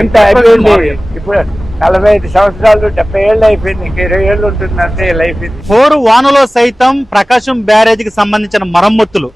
ఎంత అయిపోయింది. ఇప్పుడు నలభై ఐదు సంవత్సరాలు డెబ్బై ఏళ్ళు అయిపోయింది. ఇంక ఇరవై ఏళ్ళు ఉంటుంది అంతే లైఫ్ పోరు వానలో సైతం ప్రకాశం బ్యారేజీకి సంబంధించిన మరమ్మతులు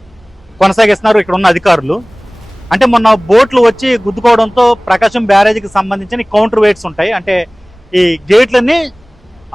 కొనసాగిస్తున్నారు ఇక్కడ ఉన్న అధికారులు. అంటే మొన్న బోట్లు వచ్చి గుద్దుకోవడంతో ప్రకాశం బ్యారేజీకి సంబంధించిన కౌంటర్ వెయిట్స్ ఉంటాయి. అంటే ఈ గేట్లన్నీ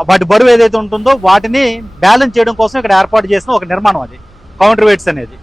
వాటి బరువు ఏదైతే ఉంటుందో వాటిని బ్యాలెన్స్ చేయడం కోసం ఇక్కడ ఏర్పాటు చేసిన ఒక నిర్మాణం అది కౌంటర్ వెయిట్స్ అనేది.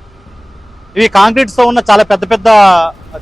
ఇవి కాంక్రీట్స్తో ఉన్న చాలా పెద్ద పెద్ద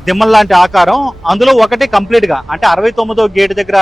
దిమ్మల లాంటి ఆకారం అందులో ఒకటి కంప్లీట్గా అంటే అరవై తొమ్మిదో గేట్ దగ్గర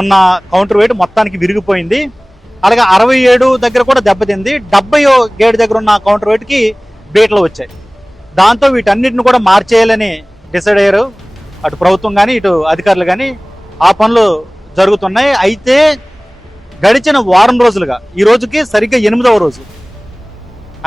ఉన్న కౌంటర్ వెయిట్ మొత్తానికి విరిగిపోయింది. అలాగే అరవై ఏడు దగ్గర కూడా దెబ్బతింది. డెబ్బై గేట్ దగ్గర ఉన్న కౌంటర్ వెయిట్కి బీట్లు వచ్చాయి. దాంతో వీటన్నిటిని కూడా మార్చేయాలని డిసైడ్ అయ్యారు. అటు ప్రభుత్వం కానీ ఇటు అధికారులు కానీ ఆ పనులు జరుగుతున్నాయి. అయితే గడిచిన వారం రోజులుగా ఈ రోజుకి సరిగ్గా ఎనిమిదవ రోజు.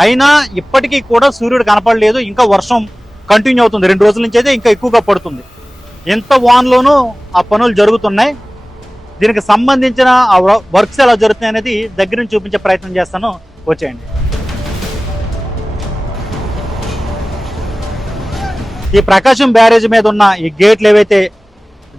అయినా ఇప్పటికీ కూడా సూర్యుడు కనపడలేదు. ఇంకా వర్షం కంటిన్యూ అవుతుంది. రెండు రోజుల నుంచి అయితే ఇంకా ఎక్కువగా పడుతుంది. ఎంత వాన్లోనూ ఆ పనులు జరుగుతున్నాయి. దీనికి సంబంధించిన ఆ వర్క్స్ ఎలా జరుగుతున్నాయి అనేది దగ్గర నుంచి చూపించే ప్రయత్నం చేస్తాను. వచ్చేయండి. ఈ ప్రకాశం బ్యారేజ్ మీద ఉన్న ఈ గేట్లు ఏవైతే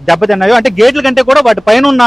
దెబ్బతిన్నాయో అంటే గేట్ల కంటే కూడా వాటి పైన ఉన్న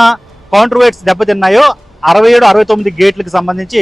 కౌంటర్ వెయిట్స్ దెబ్బతిన్నాయో అరవై ఏడు అరవై తొమ్మిది గేట్లకు సంబంధించి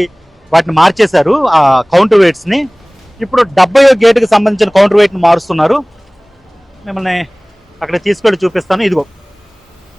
వాటిని మార్చేశారు ఆ కౌంటర్ వెయిట్స్ని ఇప్పుడు డెబ్బై గేటుకి సంబంధించిన కౌంటర్ వెయిట్ మారుస్తున్నారు. మిమ్మల్ని అక్కడ తీసుకెళ్ళి చూపిస్తాను. ఇదిగో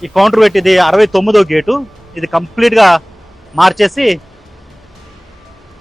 ఈ కౌంటర్ వెయిట్ ఇది అరవై తొమ్మిదో గేటు. ఇది కంప్లీట్గా మార్చేసి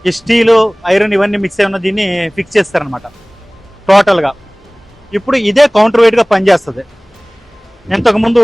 ఈ స్టీలు ఐరన్ ఇవన్నీ మిక్స్ అయి ఉన్న దీన్ని ఫిక్స్ చేస్తారనమాట టోటల్గా ఇప్పుడు ఇదే కౌంటర్ వెయిట్గా పనిచేస్తుంది. ఇంతకుముందు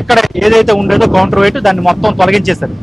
ఇక్కడ ఏదైతే ఉండేదో కౌంటర్ వెయిట్ దాన్ని మొత్తం తొలగించేశారు.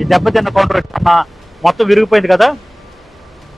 ఈ దెబ్బతిన్న కౌంటర్ వెయిట్ మొత్తం విరిగిపోయింది కదా.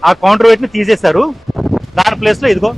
ఆ కౌంటర్ వెయిట్ని తీసేశారు. దాని ప్లేస్లో ఇదిగో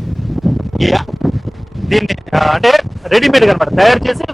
దీన్ని అంటే రెడీమేడ్ అనమాట తయారు చేసి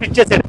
ఫిట్ చేశారు.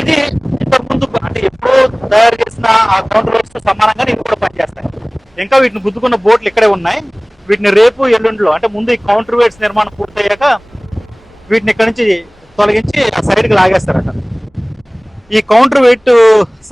ఇది ఇంతకుముందు అంటే ఎప్పుడో తయారు చేసిన ఆ కౌంటర్ వెయిట్స్తో సమానంగా ఇవి కూడా పనిచేస్తాయి. ఇంకా వీటిని గుద్దుకున్న బోట్లు ఇక్కడే ఉన్నాయి. వీటిని రేపు ఎల్లుండిలో అంటే ముందు ఈ కౌంటర్ వెయిట్స్ నిర్మాణం పూర్తయ్యాక వీటిని ఇక్కడ నుంచి తొలగించి ఆ సైడ్కి లాగేస్తారట. ఈ కౌంటర్ వెయిట్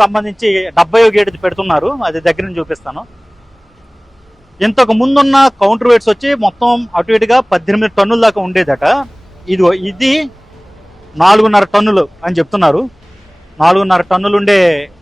సంబంధించి డెబ్బై గేట్ పెడుతున్నారు. అది దగ్గర నుంచి చూపిస్తాను. ఇంతకు ముందున్న కౌంటర్ వెయిట్స్ వచ్చి మొత్తం అటు ఇటుగా పద్దెనిమిది టన్నుల దాకా ఉండేదట. ఇది ఇది నాలుగున్నర టన్నులు అని చెప్తున్నారు. నాలుగున్నర టన్నులు ఉండే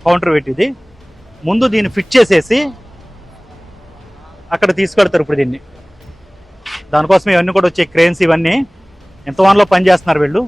కౌంటర్ వెయిట్ ఇది. ముందు దీన్ని ఫిట్ చేసేసి అక్కడ తీసుకెళ్తారు ఇప్పుడు దీన్ని. దానికోసం ఇవన్నీ కూడా వచ్చే క్రేన్స్ ఇవన్నీ. ఎంత వాన్లో పనిచేస్తున్నారు వీళ్ళు?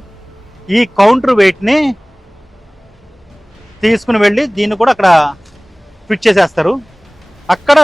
ఈ కౌంటర్ వెయిట్ని తీసుకుని వెళ్ళి దీన్ని కూడా అక్కడ ఫిట్ చేసేస్తారు. అక్కడ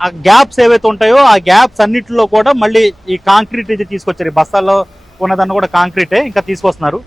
ఆ గ్యాప్స్ ఏవైతే ఉంటాయో ఆ గ్యాప్స్ అన్నిటిలో కూడా మళ్ళీ ఈ కాంక్రీట్ ఇది తీసుకొచ్చారు. ఈ బస్తాల్లో ఉన్నదాన్ని కూడా కాంక్రీటే ఇంకా తీసుకొస్తున్నారు.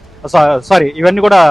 సారీ ఇవన్నీ కూడా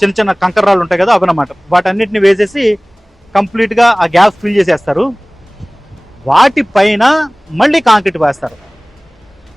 చిన్న చిన్న కంకర్రాలు ఉంటాయి కదా అవన్నమాట. వాటన్నిటిని వేసేసి కంప్లీట్గా ఆ గ్యాప్స్ ఫిల్ చేసేస్తారు. వాటిపైన మళ్ళీ కాంక్రీట్ వేస్తారు.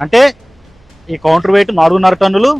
అంటే ఈ కౌంటర్ వెయిట్ నాలుగున్నర టన్నులు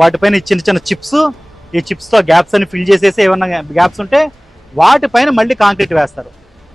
వాటిపైన చిన్న చిన్న చిప్స్ ఈ చిప్స్తో గ్యాప్స్ అని ఫిల్ చేసేసి ఏమన్నా గ్యాప్స్ ఉంటే వాటిపైన మళ్ళీ కాంక్రీట్ వేస్తారు.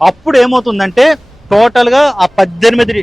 అప్పుడు ఏమవుతుందంటే టోటల్గా ఆ పద్దెనిమిది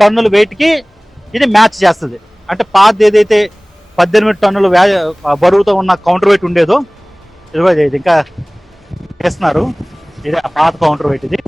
టన్నుల వెయిట్కి ఇది మ్యాచ్ చేస్తుంది. అంటే పాత ఏదైతే పద్దెనిమిది టన్నుల వ్యా బరువుతో ఉన్న కౌంటర్ వెయిట్ ఉండేదో ఇదిగో ఇది ఇంకా వేస్తున్నారు. ఇది ఆ పాత కౌంటర్ వెయిట్ ఇది.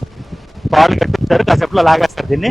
తాళ్ళు కట్టిస్తారు కాసేపులో లాగేస్తారు దీన్ని.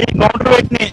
ఈ కౌంటర్ వెయిట్ని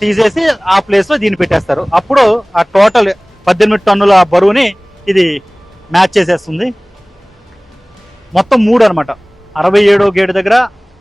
తీసేసి ఆ ప్లేస్లో దీన్ని పెట్టేస్తారు. అప్పుడు ఆ టోటల్ పద్దెనిమిది టన్నుల బరువుని ఇది మ్యాచ్ చేసేస్తుంది. మొత్తం మూడు అనమాట అరవై ఏడో గేటు దగ్గర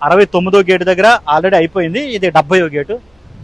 అరవై తొమ్మిదో గేటు దగ్గర ఆల్రెడీ అయిపోయింది. ఇది డెబ్బయో గేటు.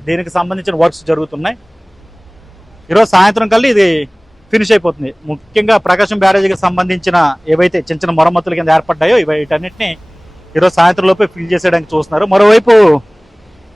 దీనికి సంబంధించిన వర్క్స్ జరుగుతున్నాయి. ఈరోజు సాయంత్రం కల్లా ఇది ఫినిష్ అయిపోతుంది. ముఖ్యంగా ప్రకాశం బ్యారేజీకి సంబంధించిన ఏవైతే చిన్న చిన్న మరమ్మతుల కింద ఏర్పడ్డాయో ఇవి వీటన్నిటిని ఈరోజు సాయంత్రం లోపే ఫిల్ చేసేయడానికి చూస్తున్నారు. మరోవైపు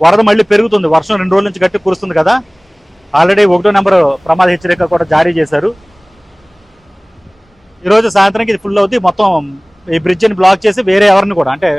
వరద మళ్ళీ పెరుగుతుంది. వర్షం రెండు రోజుల నుంచి గట్టి కురుస్తుంది కదా. ఆల్రెడీ ఒకటో నెంబర్ ప్రమాద హెచ్చరిక కూడా జారీ చేశారు. ఈరోజు సాయంత్రానికి ఇది ఫుల్ అవుతుంది మొత్తం ఈ బ్రిడ్జిని బ్లాక్ చేసి వేరే ఎవరిని కూడా అంటే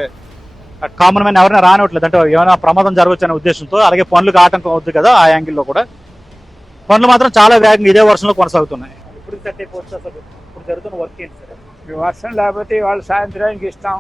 కామన్ మ్యాన్ ఎవరైనా రానివ్వట్లేదు. అంటే ఏమైనా ప్రమాదం జరగవచ్చు అనే ఉద్దేశంతో అలాగే పనులకు ఆటంకం అవుతుంది కదా ఆ యాంగిల్లో కూడా. పనులు మాత్రం చాలా వేగంగా ఇదే వర్షంలో కొనసాగుతున్నాయి. ఇప్పుడు అసలు ఇప్పుడు జరుగుతున్న వర్క్ ఏంటి సార్? వర్షం లేకపోతే ఇవాళ సాయంత్రానికి ఇస్తాం.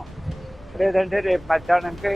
లేదంటే రేపు మధ్యాహ్నానికి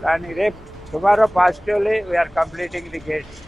ప్లానింగ్ రేపు tomorrow positively we are completing the gates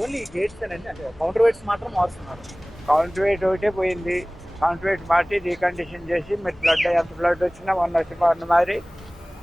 only gates అంటే కౌంటర్ వెయిట్స్ మాత్రం మారుస్తున్నారు కౌంటర్ వెయిట్ ఒకటే పోయింది. కౌంటర్ వెయిట్ మార్చి రీకండిషన్ చేసి మీరు బ్లడ్ ఎంత బ్లడ్ వచ్చినా మొన్న వచ్చి మారి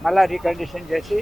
మళ్ళీ రీకండిషన్ చేసి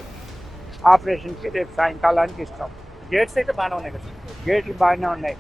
ఆపరేషన్కి రేపు సాయంకాలానికి ఇస్తాం. గేట్స్ అయితే బాగానే ఉన్నాయి కదా గేట్లు బాగానే ఉన్నాయి.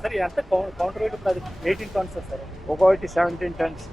సార్ ఎంత కౌంటర్ వెయిట్ ఇప్పుడు అది ఎయిటీన్ టన్స్ సార్ ఒక్కొక్కటి సెవెంటీన్ టన్స్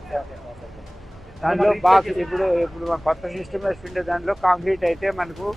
దాంట్లో బాక్స్ ఇప్పుడు ఇప్పుడు కొత్త సిస్టమ్ వేస్తుంటే దాంట్లో కాంక్రీట్ అయితే మనకు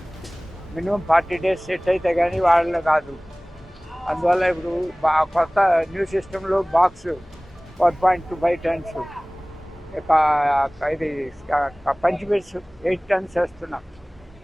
మినిమం ఫార్టీ డేస్ సెట్ అయితే కానీ వాళ్ళ కాదు. అందువల్ల ఇప్పుడు బా కొత్త న్యూ సిస్టంలో box four point two five tons. ఇది పంచి బిట్స్ ఎయిట్ టన్స్ వేస్తున్నాం.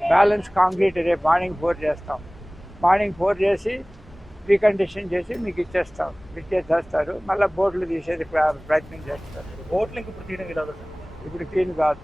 బ్యాలెన్స్ కాంక్రీట్ రేపు మార్నింగ్ ఫోర్ చేస్తాం. మార్నింగ్ ఫోర్ చేసి రీకండిషన్ చేసి మీకు ఇచ్చేస్తాం. ఇచ్చేసేస్తారు. మళ్ళీ బోర్డులు తీసేది ప్ర- ప్రయత్నం చేస్తారు. బోట్ లింక్ ఇప్పుడు తీయడం ఇలా ఇప్పుడు క్లీన్ కాదు.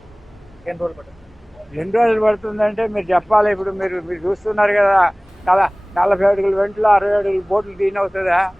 ఎన్ని రోజులు పట్టింది ఎన్ని రోజులు పడుతుందంటే మీరు చెప్పాలి. ఇప్పుడు మీరు మీరు చూస్తున్నారు కదా నల నలభై అడుగుల వెంటలో అరవై అడుగుల బోట్లు క్లీన్ అవుతుందా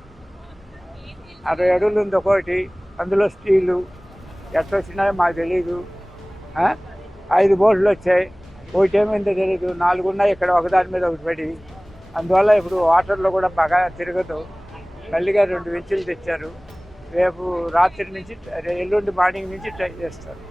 అరవై అడుగులు ఉంది ఒకటి. అందులో స్టీలు. ఎట్లా వచ్చినాయో మాకు తెలియదు? ఐదు బోట్లు వచ్చాయి. ఒకటి ఏమైందో తెలియదు నాలుగు ఉన్నాయి ఇక్కడ ఒకదాని మీద ఒకటి పడి. అందువల్ల ఇప్పుడు వాటర్లో కూడా బాగా తిరగదు. మళ్ళీగా రెండు వించులు తెచ్చారు. రేపు రాత్రి నుంచి ఎల్లుండి మార్నింగ్ నుంచి ట్రై చేస్తారు.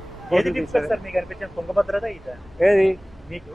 ఏది మీకు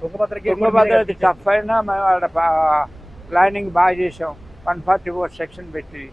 తుంగభద్ర. టఫ్ అయినా మేము ప్లానింగ్ బాగా చేసాం వన్ ఫార్టీ ఫోర్ సెక్షన్ పెట్టి.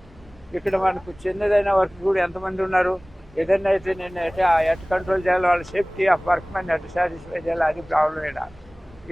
ఇక్కడ మనకు చిన్నదైన వర్క్ కూడా ఎంతమంది ఉన్నారు? ఏదైనా అయితే నేను అయితే ఆ ఎట్ కంట్రోల్ చేయాలి వాళ్ళ safety of workman at satisfy చేయాలి అది ప్రాబ్లం ఇక్కడ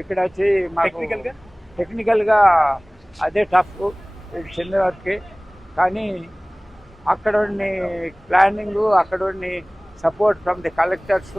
ఇక్కడ వచ్చి మాకు? టెక్నికల్గా అదే టఫ్ చిన్న వర్కే. కానీ అక్కడ ఉండి ప్లానింగ్ అక్కడ ఉండి support from the collectors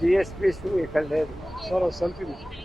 DSPs ఇక్కడ లేదు.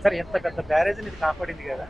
సార్ ఎంత పెద్ద బ్యారేజ్ కాపాడింది కదా?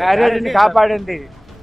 మ్యారేజ్ని కాపాడింది.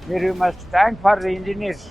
మీరు must thank for the engineers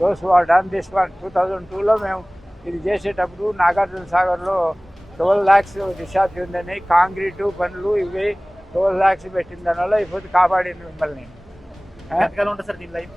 those are done this one two thousand టూలో మేము ఇది చేసేటప్పుడు నాగార్జున సాగర్లో ట్వెల్వ్ ల్యాక్స్ డిశ్చార్జ్ ఉందని కాంక్రీటు పనులు ఇవి ట్వెల్వ్ ల్యాక్స్ పెట్టిన దానివల్ల ఇప్పుడు కాపాడింది మిమ్మల్ని. ఎంతకాలం ఉంటుంది సార్ దీని లైఫ్?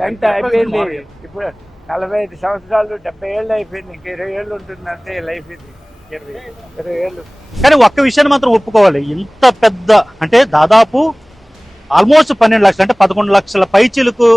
లెంగ్త్ అయిపోయింది. ఇప్పుడు నలభై ఐదు సంవత్సరాలు డెబ్బై ఏళ్ళు అయిపోయింది. ఇంక ఇరవై ఏళ్ళు ఉంటుంది అంతే లైఫ్ ఇది. ఇరవై ఏళ్ళు. కానీ ఒక్క విషయాన్ని మాత్రం ఒప్పుకోవాలి. ఇంత పెద్ద అంటే దాదాపు ఆల్మోస్ట్ పన్నెండు లక్షలు అంటే పదకొండు లక్షల పైచీలకు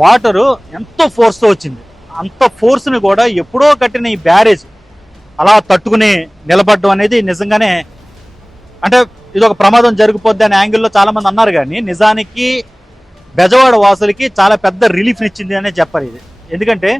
వాటరు ఎంతో ఫోర్స్తో వచ్చింది. అంత ఫోర్స్ని కూడా ఎప్పుడో కట్టిన ఈ బ్యారేజ్ అలా తట్టుకుని నిలబడడం అనేది నిజంగానే అంటే ఇది ఒక ప్రమాదం జరిగిపోద్ది అనే యాంగిల్లో చాలామంది అన్నారు కానీ నిజానికి బెజవాడ వాసులకి చాలా పెద్ద రిలీఫ్ ఇచ్చింది అనే చెప్పాలి ఇది. ఎందుకంటే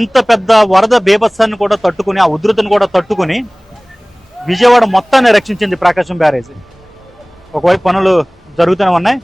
ఇంత పెద్ద వరద బీభత్సాన్ని కూడా తట్టుకుని ఆ ఉధృతిని కూడా తట్టుకుని విజయవాడ మొత్తాన్ని రక్షించింది ప్రకాశం బ్యారేజ్ ఒకవైపు పనులు జరుగుతూనే ఉన్నాయి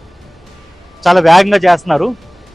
చాలా వేగంగా చేస్తున్నారు.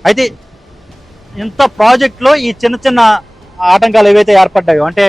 అయితే ఇంత ప్రాజెక్ట్లో ఈ చిన్న చిన్న ఆటంకాలు ఏవైతే ఏర్పడ్డాయో అంటే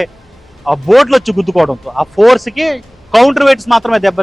ఆ బోట్లు వచ్చి గుద్దుకోవడంతో ఆ ఫోర్స్కి కౌంటర్ వెయిట్స్ మాత్రమే దెబ్బ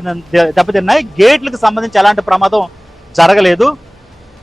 దెబ్బతిన్నాయి గేట్లకు సంబంధించి ఎలాంటి ప్రమాదం జరగలేదు.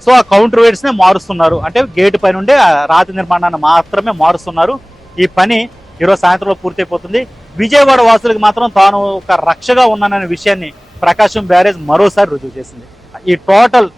సో ఆ కౌంటర్ వెయిట్స్నే మారుస్తున్నారు. అంటే గేట్ పై నుండి ఆ రాతి నిర్మాణాన్ని మాత్రమే మారుస్తున్నారు. ఈ పని ఈరోజు సాయంత్రంలో పూర్తయిపోతుంది విజయవాడ వాసులకు మాత్రం తాను ఒక రక్షగా ఉన్నాననే విషయాన్ని ప్రకాశం బ్యారేజ్ మరోసారి రుజువు చేసింది. ఈ టోటల్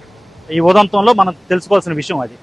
ఈ ఉదంతంలో మనం తెలుసుకోవాల్సిన విషయం అది.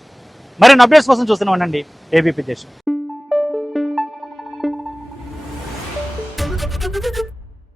మరి అప్డేట్స్ కోసం చూస్తున్నామండి ఏబీపీ దేశం